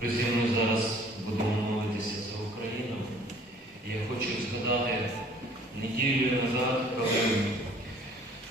Друзі, ми зараз будемо молитися за Україну. Я хочу згадати неділю назад, коли,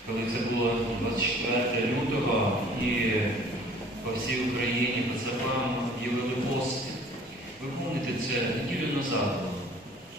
коли це було 24 лютого, і по всій Україні по церквам явили пост. Ви пам'ятаєте, це неділю назад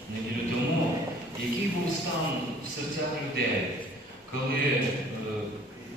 неділю тому, який був стан в серцях людей, коли, е,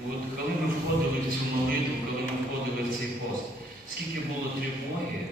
от, коли ми входили в цю молитву, коли ми входили в цей пост. Скільки було тривоги,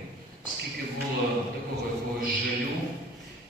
скільки було такого якогось жалю.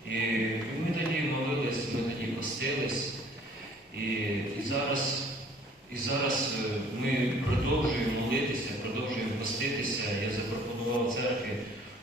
І, і ми тоді молились, ми тоді постились. І, і, зараз, і зараз е, ми продовжуємо молитися, продовжуємо поститися. Я запропонував церкві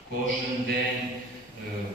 кожен день, е,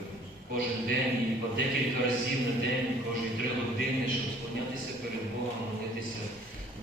кожен день і по декілька разів на день, кожні три години, щоб склонятися перед Богом, молитися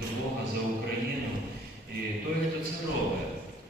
до Бога за Україну. І той, хто це робить,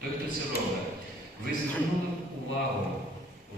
той, хто це робить, ви звернули увагу,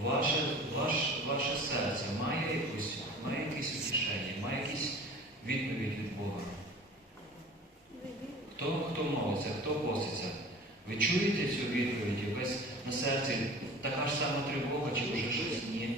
ваше, ваш, ваше серце має якусь, має якесь утішення, має якісь відповідь від Бога. Хто, хто молиться, хто поститься? Ви чуєте цю відповідь? Якась на серці така ж сама тривога, чи вже щось ні?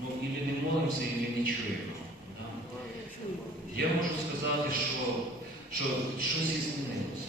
Ну, ілі не молимося, ілі не чуємо. Да? Я можу сказати, що, що щось і змінилося.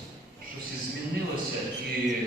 Щось і змінилося, і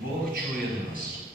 Бог чує нас.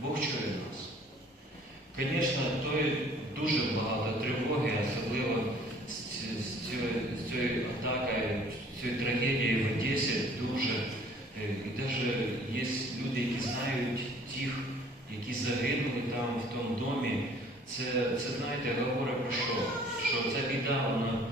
Бог чує нас. Звісно, той дуже багато тривоги, особливо з, ці- з, цієї, з цієї трагедії в Одесі дуже. І навіть є люди, які знають тих, які загинули там, в тому домі. Це, це знаєте, говорить про що? Що ця біда, вона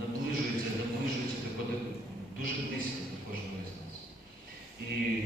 наближується, наближується дуже близько до кожного з нас. І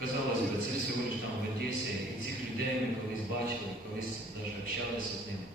казалось би, це всього лиш там в Одесі, і цих людей ми колись бачили, колись навіть общалися з ними.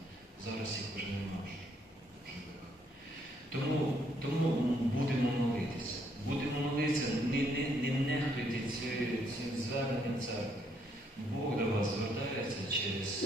Зараз їх вже немає. Тому, тому будемо молитися. Будемо молитися, не, не, не нехтуйте цим зверненням церкви. Бог до вас звертається через,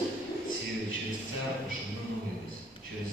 через церкву, щоб ми молилися. Через,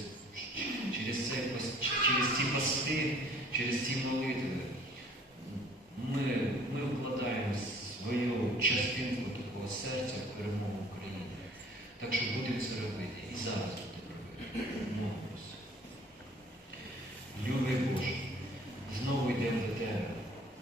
через, цей, через ці пости, через ці молитви. Ми, ми вкладаємо свою частинку такого серця в перемогу України. Так що будемо це робити. І зараз будемо робити. Молимося. Любий Боже, знову йдемо до Тебе.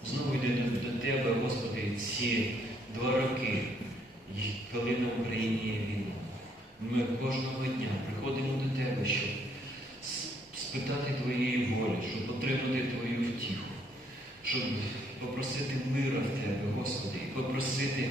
Знову йдемо до, до Тебе, Ці два роки, коли на Україні є війна. Ми кожного дня приходимо до Тебе, щоб спитати Твоєї волі, щоб отримати Твою втіху, щоб попросити мира в Тебе, Господи, і попросити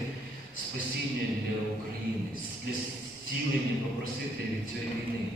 спасіння для України, для зцілення попросити від цієї війни.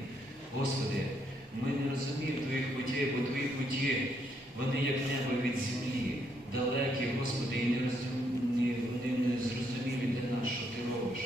Господи, ми не розуміємо Твоїх путей, бо Твої путі, вони як небо від землі, далекі, Господи, і не розумні, вони не зрозумілі для нас, що Ти робиш.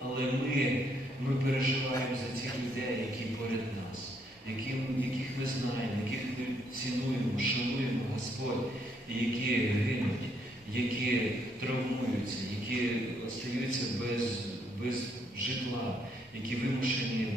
Але ми, ми переживаємо за цих людей, які поряд нас, які, яких ми знаємо, яких ми цінуємо, шануємо, Господь, і які гинуть, які травмуються, які остаються без, без житла, які вимушені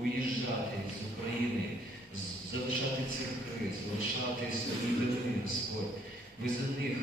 уїжджати з України, залишати церкви, залишати свої доми, Господь. Ми за них,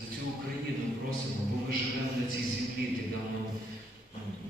за цю Україну просимо, бо ми живемо на цій землі, ти дав нам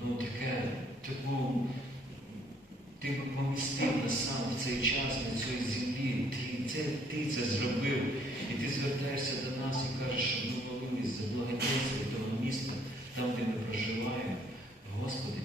ну, таке, таку, ти помістив нас сам в цей час на цій землі. Ти це, ти це зробив. І ти звертаєшся до нас і кажеш, щоб ми за благодійство того міста, там, де ми проживаємо. Господи,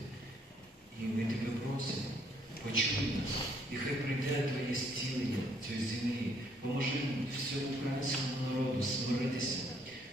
і ми тебе просимо, почуй нас, і хай прийде Твоє зцілення цієї землі. Поможи всьому українському народу смиритися,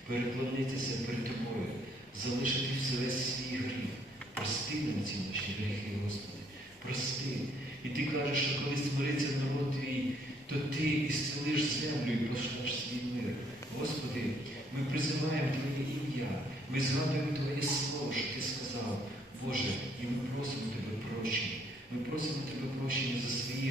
переклонитися перед Тобою, залишити весь свій гріх. Прости нам ці наші гріхи, Господи, прости. І ти кажеш, що коли смириться народ твій, то ти ісцелиш землю і пошлеш свій мир. Господи, ми призиваємо Твоє ім'я, ми згадуємо Твоє слово, що Ти сказав, Боже, і ми просимо Тебе прощення. Ми просимо Тебе прощення за свої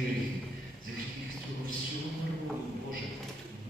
гріхи, за гріх цього всього народу, Боже.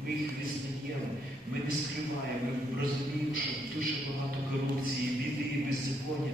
Ми їх визнаємо, ми не скриваємо, ми розуміємо, що дуже багато корупції, біди і беззаконня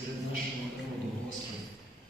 серед нашого народу, Господи.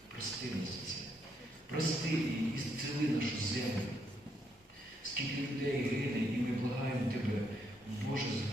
Прости нас це. Прости і зціли нашу землю. скільки людей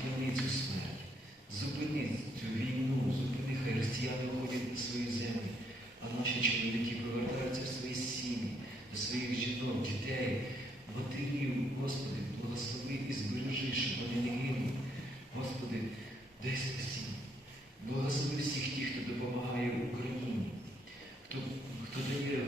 зупини цю смерть, зупини цю війну, зупини, хай росіяни уходять на свої землі, а наші чоловіки повертаються в свої сім'ї, до своїх жінок, дітей, матерів, Господи, благослови і збережи, щоб вони не гинули. Господи, дай спасіння. Благослови всіх тих, хто допомагає Україні, хто, хто дає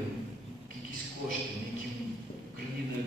якісь кошти, на які Україна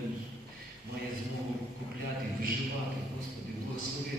має змогу купляти, виживати. Господи, благослови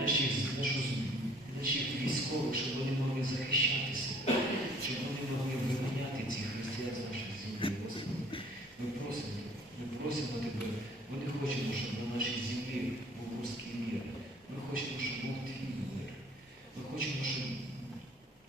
наших, нашу, наших військових, щоб вони могли захищатися, щоб вони могли виганяти цих християн з нашої землі. Господи, ми просимо, ми просимо Тебе, ми не хочемо, щоб на нашій землі був руський мір. Ми хочемо, щоб був твій мир. Ми хочемо, щоб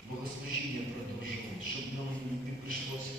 богослужіння продовжувалося, щоб нам не прийшлося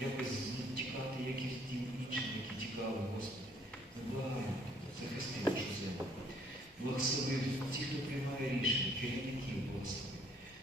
якось тікати, як і тим іншим, які тікали, Господи. Ми благаємо, Тебе, захисти нашу землю. Благослови ті, хто приймає рішення, керівників благослови.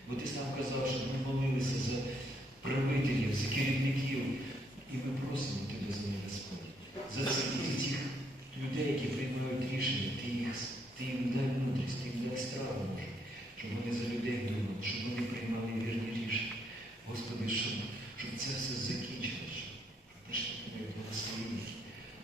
Бо ти сам казав, що ми молилися за правителів, за керівників. І ми просимо Тебе з них, Господь. За цих, людей, які приймають рішення, ти їм дай мудрість, ти їм дай страху, Боже, щоб вони за людей думали, щоб вони приймали вірні рішення. Господи, щоб, щоб це все закінчилося, щоб прийшли Твої благословення.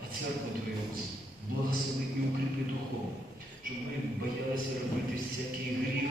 А церкву Твою благослови і укріпи духовно, щоб ми боялися робити всякий гріх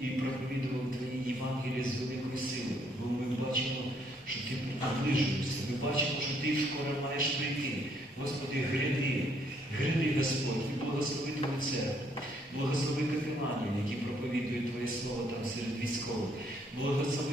і проповідували Твої Євангелія з великою силою, бо ми бачимо, що Ти наближуєшся, ми бачимо, що Ти скоро маєш прийти. Господи, гряди, гряди, Господь, і благослови Твою церкву, благослови капеланів, які проповідують Твоє Слово там серед військових, благослови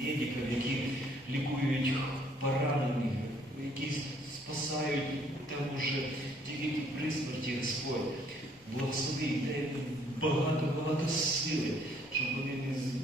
медиків, які лікують поранених, які спасають там уже тільки Господь. Благослови і дай багато-багато сили, щоб вони не, з-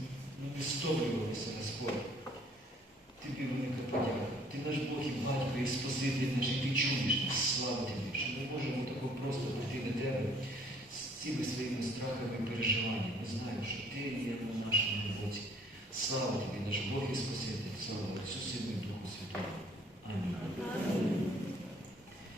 не стомлювалися, Господь. Тобі велика подяка. Ти наш Бог і батько, і Спаситель наш, і ти чуєш нас. Слава тобі, що